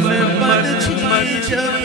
बन मन जब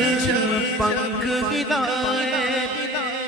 पंख हिलाए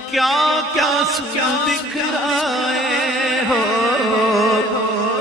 क्या क्या सुन दिख रहा है हो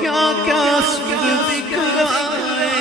क्या क्या सुन दिख रहा है,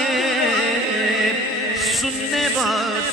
सुनने बात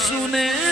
सुने तुम